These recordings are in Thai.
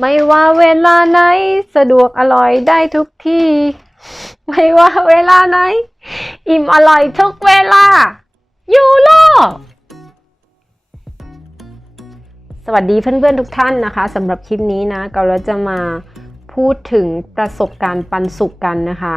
ไม่ว่าเวลาไหน สะดวกอร่อยได้ทุกที่ ไม่ว่าเวลาไหน อิ่มอร่อยทุกเวลา ยูโรสวัสดีเพื่อนๆทุกท่านนะคะสำหรับคลิปนี้นะเราจะมาพูดถึงประสบการณ์ปันสุขกันนะคะ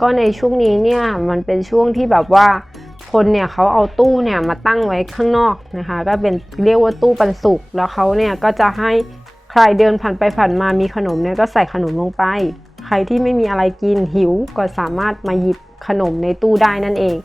ก็ในช่วงนี้เนี่ยมันเป็นช่วงที่แบบว่าคนเนี่ยเขาเอาตู้เนี่ยมาตั้งไว้ข้างนอกนะคะ ก็เป็นเรียกว่าตู้ปันสุขแล้วเขาเนี่ยก็จะให้ ใครเดินผ่านไปผ่านมามีขนมเนี่ยก็ใส่ขนมลงไป ใครที่ไม่มีอะไรกินหิวก็สามารถมาหยิบขนมในตู้ได้นั่นเอง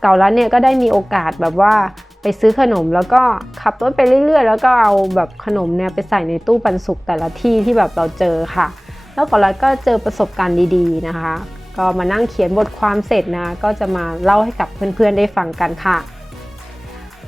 เก่าแล้วเนี่ยก็ได้มีโอกาสแบบว่าไปซื้อขนมแล้วก็ขับรถไปเรื่อยๆ แล้วก็เอาแบบขนมเนี่ยไปใส่ในตู้ปันสุกแต่ละที่ที่แบบเราเจอค่ะ แล้วก่อนแล้วก็เจอประสบการณ์ดีๆนะคะ ก็มานั่งเขียนบทความเสร็จนะก็จะมาเล่าให้กับเพื่อนๆได้ฟังกันค่ะ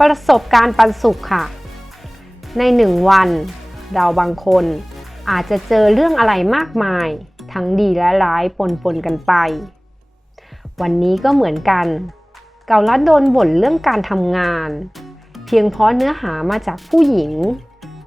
ประสบการณ์ปันสุขค่ะ ในหนึ่งวัน เราบางคน อาจจะเจอเรื่องอะไรมากมาย ทั้งดีและร้ายปนๆกันไป วันนี้ก็เหมือนกัน เกาลัดโดนบ่นเรื่องการทำงาน เพียงเพราะเนื้อหามาจากผู้หญิง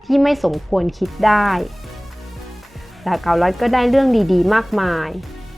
ที่ไม่สมควรคิดได้ แต่เกาลัดก็ได้เรื่องดีๆ มากมาย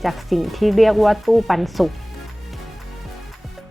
จากสิ่งที่เรียกว่าตู้ปันสุข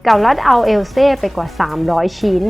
เกาลัดเอาเอลเซ่ไปกว่า 300 ชิ้น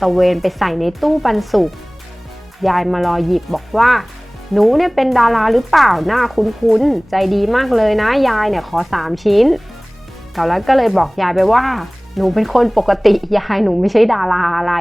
ตะเวนไปใส่ในตู้ปันสุข ยายมารอหยิบบอกว่า หนูเนี่ยเป็นดาราหรือเปล่าหน้าคุ้นๆ ใจดีมากเลยนะยายเนี่ยขอ 3 ชิ้นเกาลัดก็เลยบอกยายไปว่า หนูเป็นคนปกติยายหนูไม่ใช่ดาราอะไร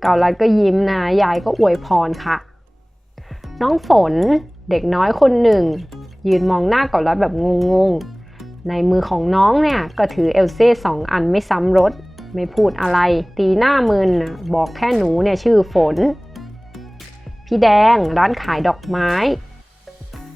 เกาลัดก็ยิ้มนะยายก็อวยพรค่ะ น้องฝนเด็กน้อยคนหนึ่ง ยืนมองหน้าเกาลัดแบบงงๆ ในมือของน้องเนี่ยก็ถือเอลเซ่สองอันไม่ซ้ำรถไม่พูดอะไร ตีหน้ามึนน่ะบอกแค่หนูเนี่ยชื่อฝน พี่แดงร้านขายดอกไม้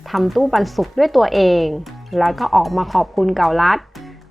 ทำตู้ปันสุกด้วยตัวเอง แล้วก็ออกมาขอบคุณเก่าลัด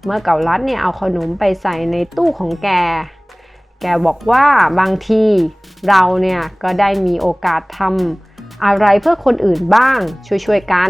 เมื่อเก่าลัดเนี่ยเอาขนมไปใส่ในตู้ของแก แกบอกว่าบางทีเราเนี่ยก็ได้มีโอกาสทำอะไรเพื่อคนอื่นบ้างช่วยๆกัน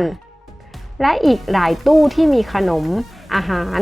และอีกหลายตู้ที่มีขนมอาหาร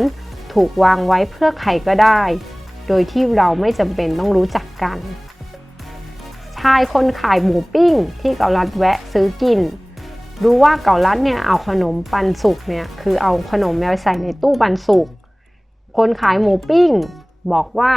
ถูกวางไว้เพื่อใครก็ได้ โดยที่เราไม่จำเป็นต้องรู้จักกัน ชายคนขายหมูปิ้ง ที่เกาลัดแวะซื้อกินรู้ว่าเกาลัดเนี่ยเอาขนมปันสุกเนี่ยคือเอาขนมไปใส่ในตู้ปันสุก คนขายหมูปิ้ง บอกว่า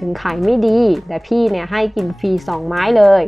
ถึงขายไม่ดี แต่พี่เนี่ยให้กินฟรีสองไม้เลย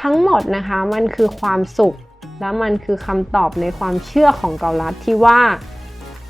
ทั้งหมดนะคะมันคือความสุข และมันคือคำตอบในความเชื่อของเกาลัดที่ว่า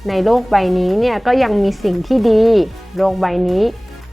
ในโลกใบนี้เนี่ยก็ยังมีสิ่งที่ดี โลกใบนี้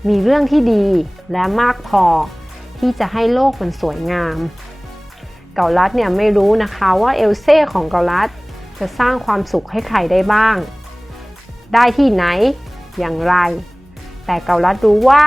มีเรื่องที่ดีและมากพอ ที่จะให้โลกมันสวยงาม เกาลัดเนี่ยไม่รู้นะคะว่าเอลเซ่ของเกาลัดจะสร้างความสุขให้ใครได้บ้าง ได้ที่ไหนอย่างไร แต่เกาลัดรู้ว่า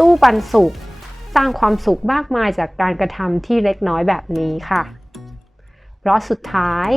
ตู้ปันสุขสร้างความสุขมากมายจากการกระทำที่เล็กน้อยแบบนี้ค่ะ เพราะสุดท้าย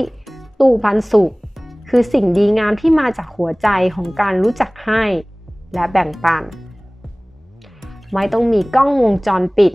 ตู้ปันสุขคือสิ่งดีงามที่มาจากหัวใจของการรู้จักให้และแบ่งปัน ไม่ต้องมีกล้องวงจรปิด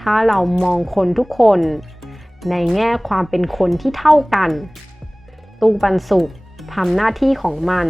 ถ้าเรามองคนทุกคน ในแง่ความเป็นคนที่เท่ากัน ตู้ปันสุขทำหน้าที่ของมัน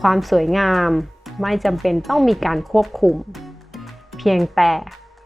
ความสวยงามไม่จำเป็นต้องมีการควบคุม เพียงแต่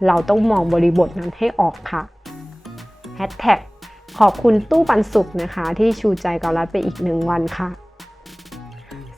เราต้องมองบริบทนั้นให้ออกค่ะ Hashtag ขอบคุณตู้ปันสุขนะคะ ที่ชูใจเกาลัดไปอีกหนึ่งวันค่ะ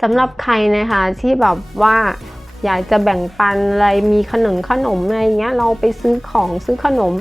สำหรับใครนะคะที่แบบว่า อยากจะแบ่งปันอะไรมีขนมขนมอะไรเงี้ยเราไปซื้อของซื้อขนม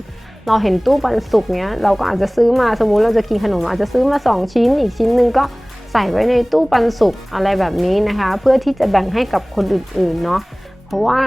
เราเห็นตู้ปันสุกเนี้ยเราก็อาจจะซื้อมาสมมติเราจะกินขนม อาจจะซื้อมา 2 ชิ้น อีกชิ้นหนึ่งก็ใส่ไว้ในตู้ปันสุกอะไรแบบนี้นะคะ เพื่อที่จะแบ่งให้กับคนอื่นๆเนาะเพราะว่า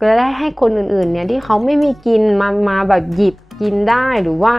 ก็ได้ให้คนอื่นๆเนี่ยที่เขาไม่มีกินมามาแบบหยิบกินได้หรือว่า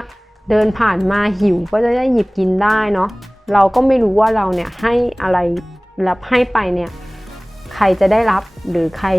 เดินผ่านมาหิวก็จะได้หยิบกินได้เนาะเราก็ไม่รู้ว่าเราเนี่ยให้อะไรรับให้ไปเนี่ย ใครจะได้รับหรือใคร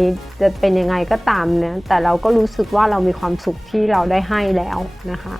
จะเป็นยังไงก็ตามเนี่ยแต่เราก็รู้สึกว่าเรามีความสุขที่เราได้ให้แล้วนะคะ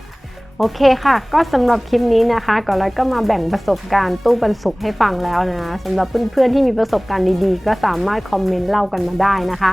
โอเคค่ะ ก็สำหรับคลิปนี้นะคะก่อนแล้วก็มาแบ่งประสบการณ์ตู้ปันสุขให้ฟังแล้วนะสำหรับเพื่อนๆที่มีประสบการณ์ดีๆ ก็สามารถคอมเมนต์เล่ากันมาได้นะคะ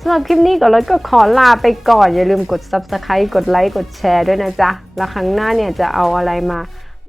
สำหรับคลิปนี้ก่อนแล้วก็ขอลาไปก่อน อย่าลืมกด subscribe กดไลค์กดแชร์ด้วยนะจ๊ะ แล้วครั้งหน้าเนี่ยจะเอาอะไรมา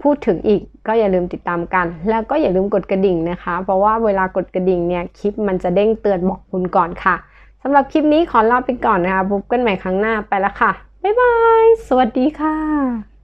พูดถึงอีกก็อย่าลืมติดตามกัน แล้วก็อย่าลืมกดกระดิ่งนะคะ เพราะว่าเวลากดกระดิ่งเนี่ยคลิปมันจะเด้งเตือนบอกคุณก่อนค่ะสำหรับคลิปนี้ขอลาไปก่อนนะคะพบกันใหม่ครั้งหน้าไปแล้วค่ะบ๊ายบาย สวัสดีค่ะ